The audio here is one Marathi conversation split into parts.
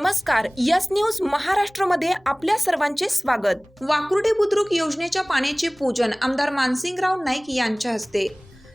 नमस्कार यस न्यूज महाराष्ट्रमध्ये आपल्या सर्वांचे स्वागत. वाकुर्डे बुद्रुक योजनेच्या पाण्याचे पूजन आमदार मानसिंगराव नाईक यांच्या हस्ते.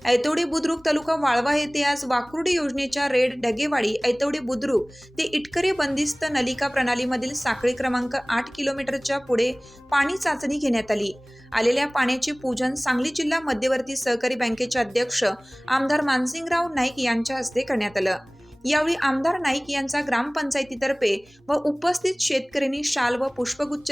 ऐतवडे बुद्रुक तालुका वाळवा येथे आज वाकुर्डे योजनेच्या रेड ढगेवाडी ऐतवडे बुद्रुक ते इटकरे बंदिस्त नलिका प्रणालीमधील साखळी क्रमांक आठ किलोमीटरच्या पुढे पाणी चाचणी घेण्यात आली. आलेल्या पाण्याचे पूजन सांगली जिल्हा मध्यवर्ती सहकारी बँकेचे अध्यक्ष आमदार मानसिंगराव नाईक यांच्या हस्ते करण्यात आलं. यावेळी आमदार नाईक यांचा ग्रामपंचायतीतर्फे व उपस्थित शेतकऱ्यांनी शाल व पुष्पगुच्छ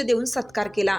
देऊन सत्कार केला.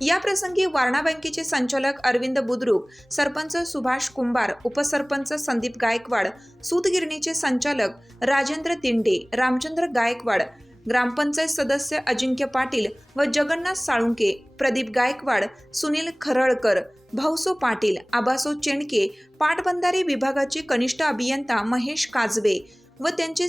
या प्रसंगी वारणा बँकेचे संचालक अरविंद बुद्रुक सरपंच सुभाष कुंभार उपसरपंच संदीप गायकवाड सूतगिरणीचे संचालक राजेंद्र तिंडे रामचंद्र गायकवाड ग्रामपंचायत सदस्य अजिंक्य पाटील व जगन्नाथ साळुंके प्रदीप गायकवाड सुनील खरळकर भाऊसो पाटील आबासो चेंडके पाटबंधारे विभागाचे कनिष्ठ अभियंता महेश काजवे व त्यांचे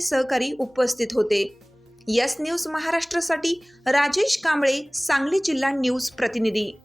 सहकारी उपस्थित होते. यस न्यूज महाराष्ट्रासाठी राजेश कांबळे सांगली जिल्हा न्यूज प्रतिनिधी.